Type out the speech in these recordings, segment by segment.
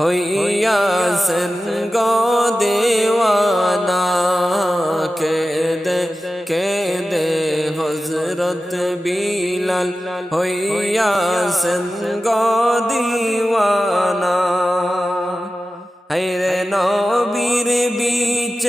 হইয়াছেন গো দেওয়ানা, কেদে কেদে হজরত বিলাল হইয়াছেন গো দিওয়ানা। হায়রে নবীর বিচ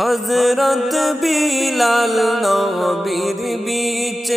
হজরত বিলাল নবীর বিচ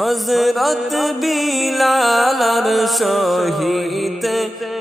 হজরত বিলাল আর শহীদ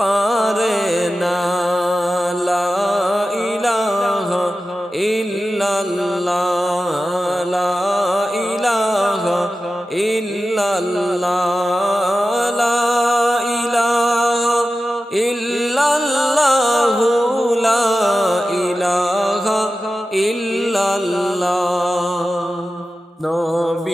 পারে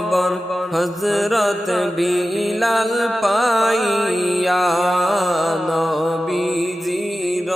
খবর হজরত বিলাল পাইয়া নবীজির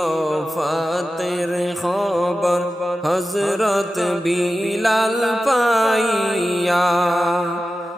ফাতের খবর হজরত বিলাল পাইয়া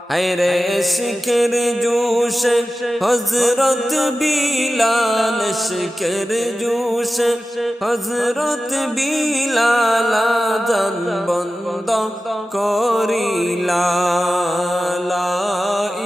আরে শিখের জুস হজরত বিলাল শিখের জুস হজরত বিলাল জান বন্ধ করিলা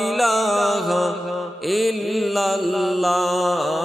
ইলাহা ইল্লাল্লাহ।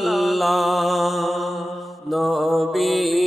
ইল্লাল্লাহ নবীজির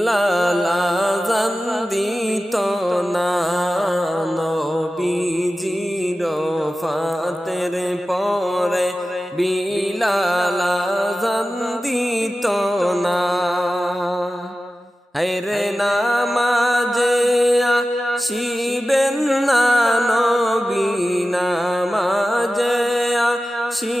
শিবেন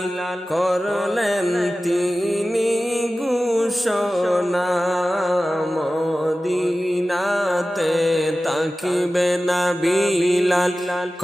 বিলাল করলেন তিনি ঘোষণা, মদিনাতে তাকবে না বিলাল।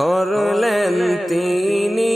করলেন তিনি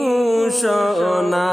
ঘোষণা,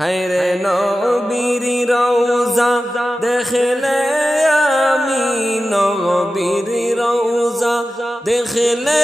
হায়রে নবীর রওজা, দেখলে আমি নবীর রওজা, দেখলে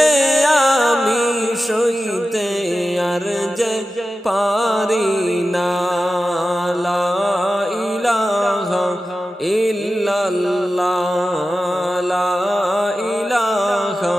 ইলাহা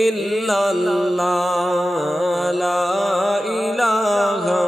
ইল্লাল্লাহ লা ইলাহা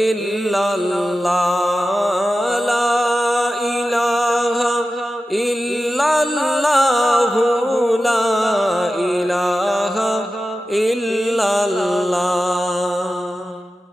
ইল্লাল্লাহ লা ইলাহা ইল্লাল্লাহ লা ইলাহা ইল্লাল্লাহ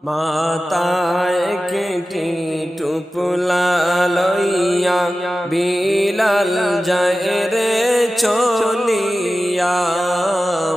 মাতায় কেটি টুপুলা লইয়া বিলাল যায় রে চলিয়া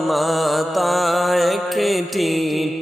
মাতায় কেটি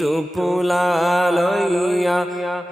টুপুলা লইয়া।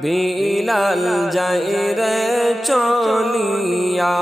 বিলাল যায় রে চলিয়া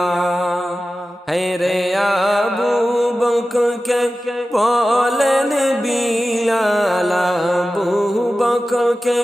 হেরে আবু বককে বলেন বিলাল, আবু বকরকে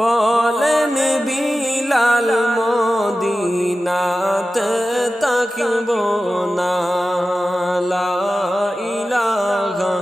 বলেন বিলাল মদিনাতে তাকব না লা ইলাহা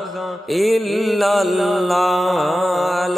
ইল্লাল্লাহ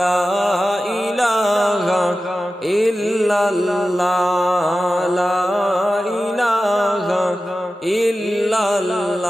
লা ইলাহা ইল্লাল্লাহ লা ইলাহা ইল্লাল্লাহ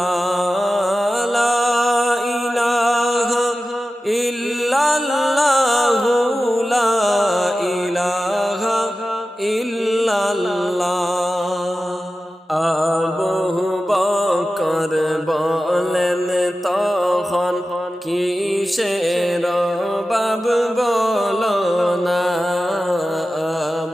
ইল্লাল্লাহ।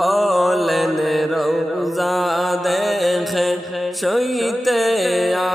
বলেন, রোজা দেখে সইতে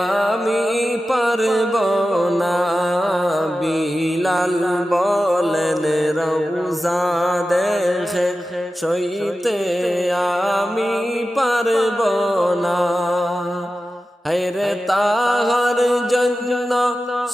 আমি পারব না। বিলাল বলেন, রোজা দেখে সইতে আমি পারব না। হেরে তাহার জন্য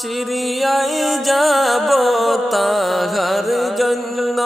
সিরিয়াই যাব, তাহার জন্য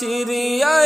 সিরিয়াই যাব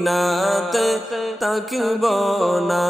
মদিনাতে তাকব না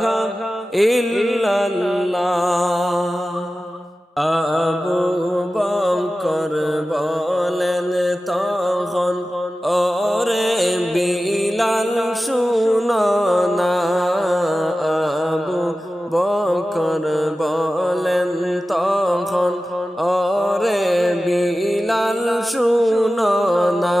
শুনো না।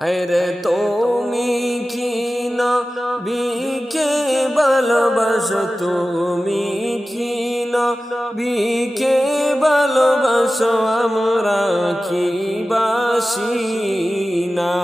আরে তুমি কি না? বিকে ভালোবাসো তুমি কি না? বিকে ভালোবাসো আমরা কি বাসি না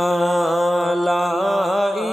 লা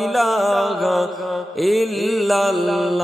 ইলাহা ইল্লাল্লাহ।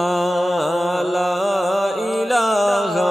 লা ইলাহা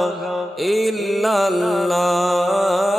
ইল্লাল্লাহ।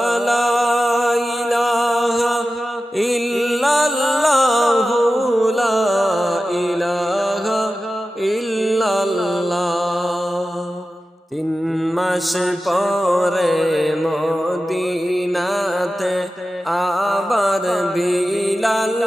মাস পরে মদিনাতে আবার বিলাল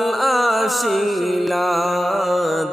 আসিলা।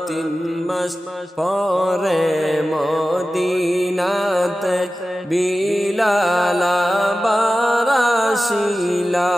তিন মাস পরে মদিনাতে বিলাল আবার আসিলা।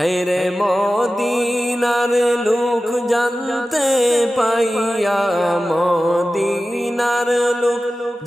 হেরে মদিনার লোক জানতে পাইয়া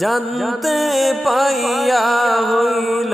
জানতে পাইয়া হইল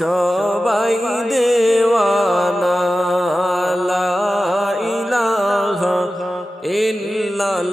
সবাই দেওয়ানা। ইলাহ ইল্লাল্লাহ।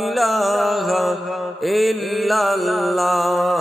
ইলাহা ইল্লাল্লাহ।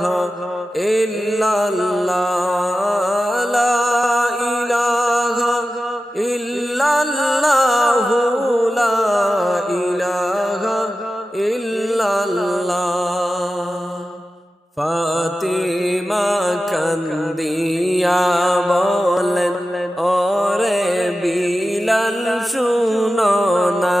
বিলাল শুনো না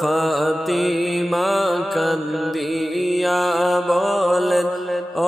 ফাতিমা কান্দিয়া বলেন,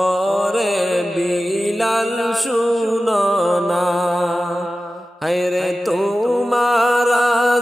ওরে বিলাল শুনো না হায়রে তোমার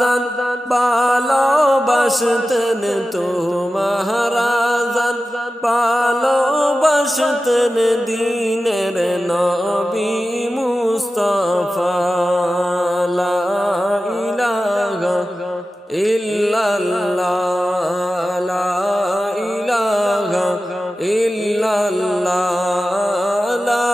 জান ভালোবাসতেন তোমারাজান ভালোবাসতেন দিনের নবী মুস্তফা।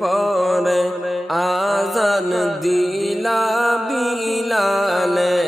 পরে আজান দিলা বিলালে।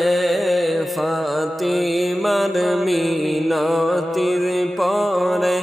ফাতেমার মিনতির পরে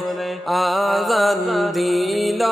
আজান দিল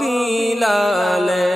বিলালে।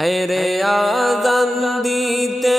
হেরে আজান দিতে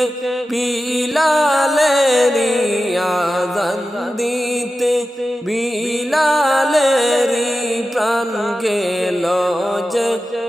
বিলালেরি আজান দিতে বিলালেরি প্রাণ গেল लो जग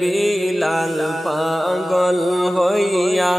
বিলাল পাগল হইয়া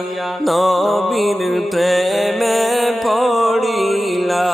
নবীর প্রেমে পড়িলা।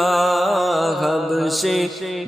হবসে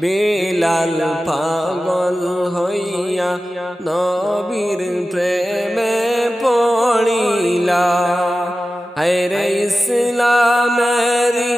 বিলাল পাগল হইয়া নবীর প্রেমে পড়িলা। হায়রে ইসলামেরি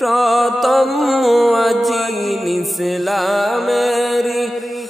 প্রথম মুয়াজিন ইসলামেরি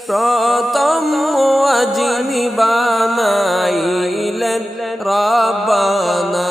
প্রথম মুয়াজিনি বানাইলেন রাব্বানা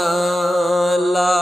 লা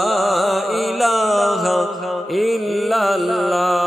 ইলাহা ইল্লাল্লাহ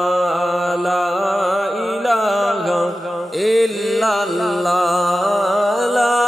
লা ইলাহা ইল্লাল্লাহ লা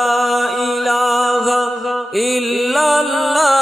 ইলাহা ইল্লাল্লাহ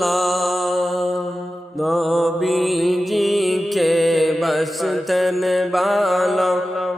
লা বসতন বালো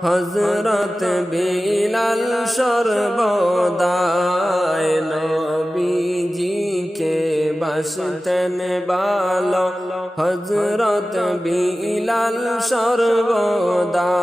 হজরত বিলাল সর্বদায় নবীজি কে বসতন বালো হজরত বিলাল সর্বদায়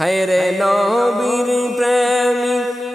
হায়রে নবীর প্রেমিক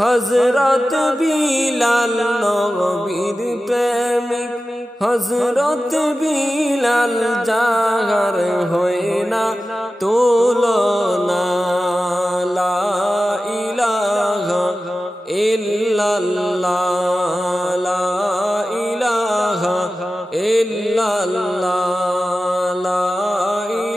হজরত বিলাল নবীর প্রেমিক। হজরত বিলাল জাগার হয় না তুলনা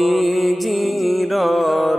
নবীজির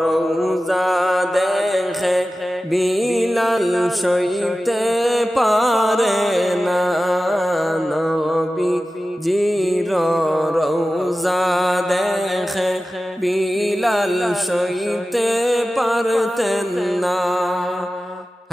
রোজা দেখে বিলাল সইতে পারে না। নবীজির রোজা দেখে বিলাল সইতে পারতেন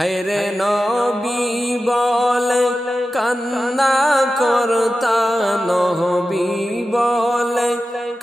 হেরে নবী বলে, কান্না করতা নবী বলে,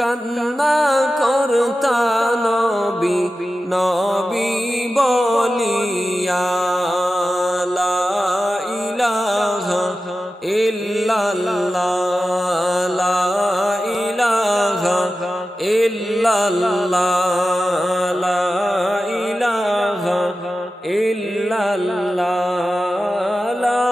কান্না করতা নবী নবী বলিয়া ইলাহা ইল্লাল্লাহ ইলাহা ইল্লাল্লাহ ইলাহা ইল্লাল্লাহ